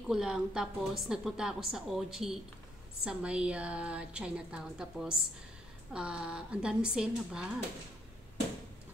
ko lang. Tapos, nagpunta ako sa OG sa may uh, Chinatown. Tapos, uh, ang daming sale na bag.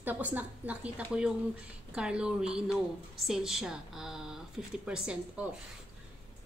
Tapos, na, nakita ko yung Carlo Reno. Sale siya. Uh, 50% off.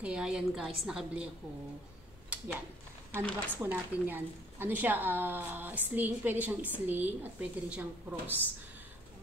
Kaya yan guys, nakabili ako. Yan. Unbox po natin yan. Ano siya, uh, sling. Pwede siyang sling at pwede rin siyang cross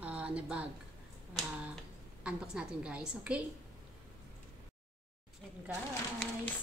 uh, na bag. Uh, unbox natin guys. Okay? Yan guys.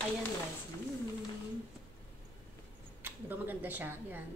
Ayan guys. Hmm. Diba maganda siya? Yan.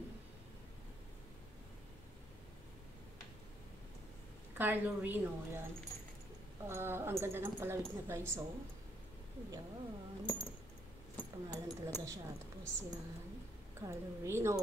Carlo Reno. Yan. Uh, ang ganda ng palawig na guys. Oh. Yan. Pangalan talaga siya. Tapos yan. Carlo Reno.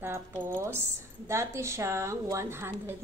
Tapos, dati siyang $198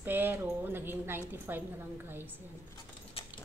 pero naging 95 na lang guys.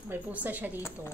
May pusa siya dito.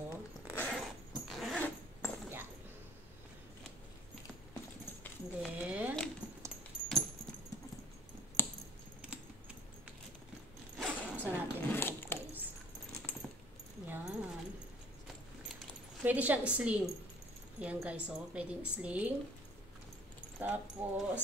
Yan. Then, Buksan natin ito guys. Yan. Pwede siyang sling. Yan guys, oh. Pwede sling. Tapos,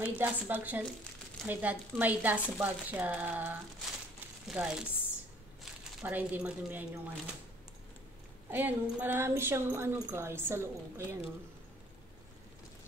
may dust bag siya. May, da may dust bag siya, guys. Para hindi madumihan yung ano. Ayan, marami siyang ano guys, sa loob. Ayan, oh.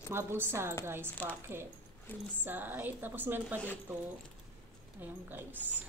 Mga bulsa, guys, pocket. Inside. Tapos meron pa dito, Ayan guys.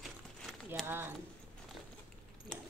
Yan. Yan.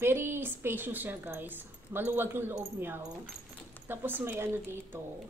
Very spacious siya guys. Maluwag yung loob niya oh. Tapos may ano dito.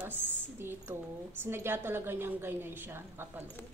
Tapos dito. Sinadya talaga niyang ganyan siya. Nakapaloob.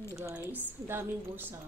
Ayan guys. daming busa.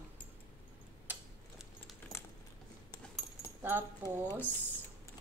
Tapos,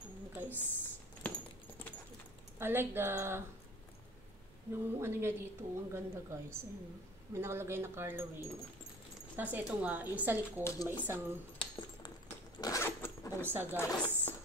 ayan guys. I like the yung ano niya dito. Ang ganda guys. Ayan. May nakalagay na Carlo Rim. Tapos ito nga, yung sa likod, may isang bulsa guys.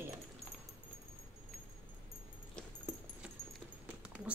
Ayan.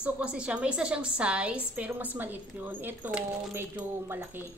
Gusto ko kasi siya, may isa siyang size, pero mas maliit yun. Ito, medyo malaki.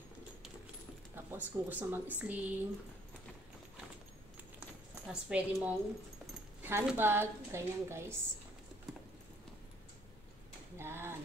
Tapos kung gusto mag-sling, tapos pwede mong handbag, ganyan guys. Yan.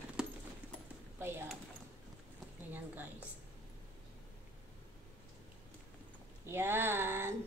Kaya, ganyan guys. Yan.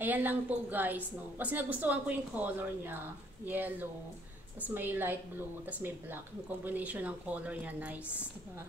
Ayan lang po guys, no. Kasi nagustuhan ko yung color niya. Yellow. Tapos may light blue. Tapos may black. Yung combination ng color niya, nice. Diba?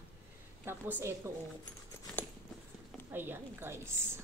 Tapos ito, oh. Ayan, guys.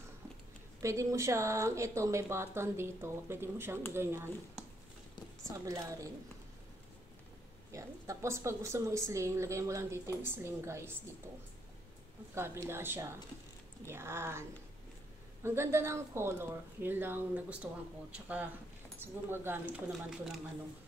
Pwede mo siyang, ito, may button dito. Pwede mo siyang ganyan. Sa kabila rin. Yan. Tapos pag gusto mong sling, lagay mo lang dito yung sling guys. Dito. Magkabila siya. Yan. Ang ganda ng color. Yun lang nagustuhan ko. Tsaka siguro magagamit ko naman to ng ano,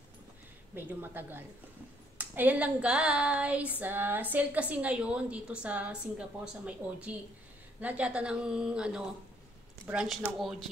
medyo matagal. Ayan lang guys. Uh, sale kasi ngayon dito sa Singapore sa may OG. Lahat yata ng ano, branch ng OG,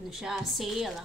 ano siya, sale.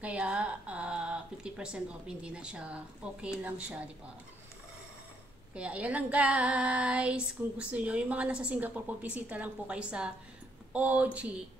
Kaya, uh, ah, 50% off, hindi na siya, okay lang siya, di ba? Kaya, ayan lang guys. Kung gusto niyo yung mga nasa Singapore po, bisita lang po kayo sa OG.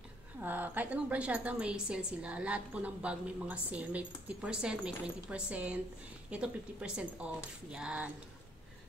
Uh, ah, kahit anong branch yata, may sale sila. Lahat po ng bag may mga sale. May 50%, may 20%. Ito, 50% off. Yan.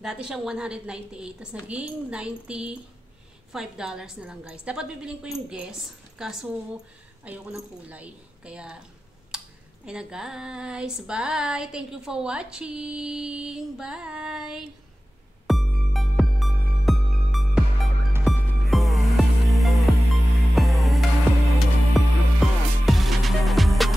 Dati siyang 198, tapos naging 95 dollars na lang guys. Dapat bibiling ko yung guess, kaso ayoko ng kulay. Kaya, Ayan na guys. Bye. Thank you for watching.